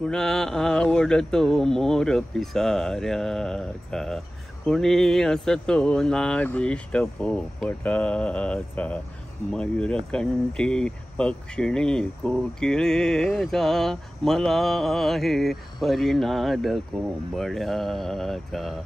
कुणा आवडतो मोर पिसाऱ्याचा? कुणी असतो नादिष्ट पोपटाचा? मयूरकंठी पक्षिणी कोकिळेचा? मला आहे परिनाद कोंबड्याचा.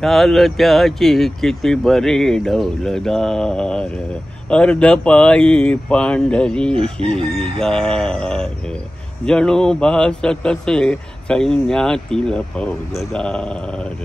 चाल त्याची किती बरे डौलदार अर्धपायी पांढरी शिगार जणू भास तसे सैन्यातील फौजदार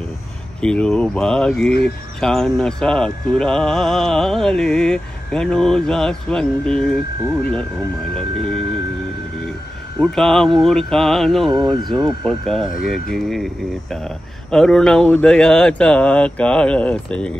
शिरोभागी छान सातुराले जणू जास्वंदी फूल उमलले उठा मूर्खानो झोप काय घेता? अरुण उदयाचा काळ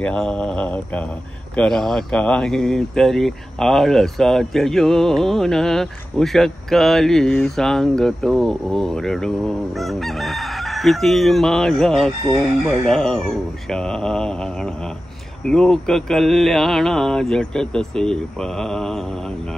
आता. करा काहीतरी आळसात योन उशक्काली सांगतो ओरडून. किती माझा कोंबडा होशाणा. लोककल्याणा झटतसे पाना.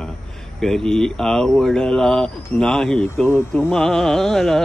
कधी आवडला नाही तो तुम्हाला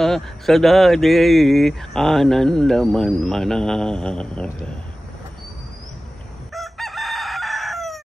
सदा देई आनंद मन मनाला